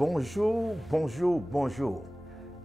Bonjour, bonjour, bonjour.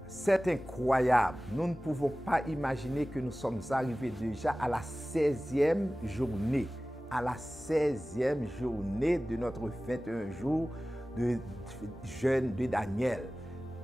C'est incroyable. Nous ne pouvons pas imaginer que nous sommes arrivés déjà à la 16e journée. À la 16e journée de notre 21 jours de jeûne de Daniel.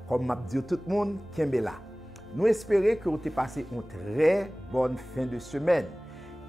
Comme m'a dit tout le monde, là. Nous espérons que vous avez passé une très bonne fin de semaine.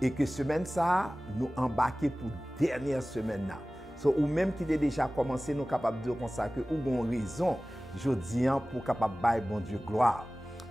Et que semaine ça, nous embarquons pour dernière semaine là. So ou menm ki te deja komanse nou kapap diyo konsake ou bon rezon jodi an pou kapap bay bon diyo gloa.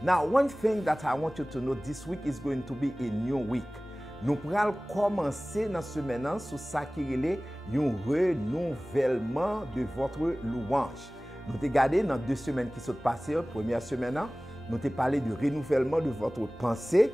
Now one thing that I want you to know this week is going to be a new week. Nou pral komanse nan semenan sou sakirele yon renouvellman de votre louange. Nou te gade nan 2 semen ki sot pase yo, premier semenan, nou te pale de renouvellman de votre panse,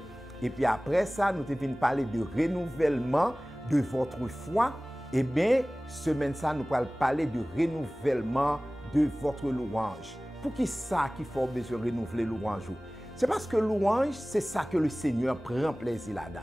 epi apre sa nou te vin pale de renouvellman de votre fwa, eh bien, semaine ça, nous allons parler de renouvellement de votre louange. Pour qui ça qu'il faut besoin de renouveler louange C'est parce que louange, c'est ça que le Seigneur prend plaisir là-dedans.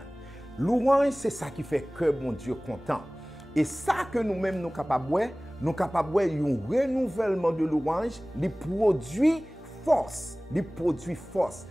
Louange, c'est ça qui fait que mon Dieu content. Et ça que nous-mêmes nous capables nous capables un renouvellement de louange, les produit force, les produit force.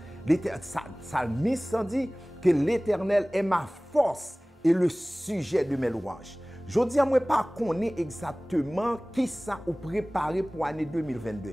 Salmiste dit que l'Éternel est ma force et le sujet de mes louanges. Je dis à moi pas connaître exactement qui ça ou préparé pour l'année 2022.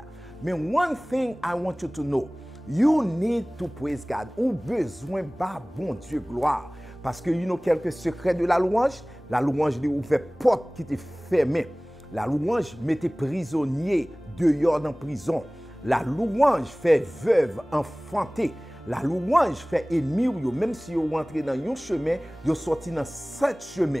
Mais one thing I want you to know, you need to praise God. Ou besoin de bon Dieu gloire. Parce que you know quelques secrets de la louange. La louange dit ouvert porte qui était fermée. La louange mettait prisonnier dehors dans prison. La louange fait veuve enfantée. La louange fait ennemi même si vous rentrez dans un chemin, vous sorti dans sept chemins.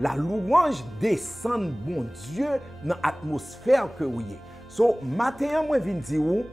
La louange descend, bon Dieu, dans l'atmosphère que vous êtes. So, matin, moi, je dire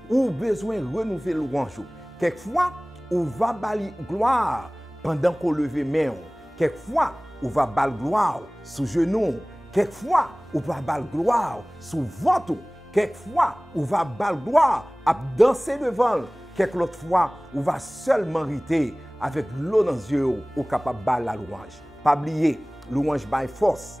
ou besoin de renouveler louange. Quelquefois, on va balayer gloire pendant qu'on leve main. Quelquefois, on va balayer gloire sous genou. Quelquefois, on va balayer gloire sous ventre. Quelquefois, on va balayer gloire à danser devant. Quelques autres fois, on va seulement riter avec l'eau dans les yeux ou capable de la louange. Pas oublier, louange by force,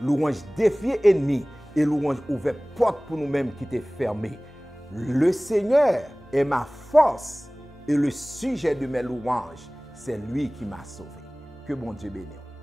louange défier ennemi et louange ouvert porte pour nous-mêmes qui étaient fermée. Le Seigneur est ma force et le sujet de mes louanges, c'est lui qui m'a sauvé. Que bon Dieu bénisse.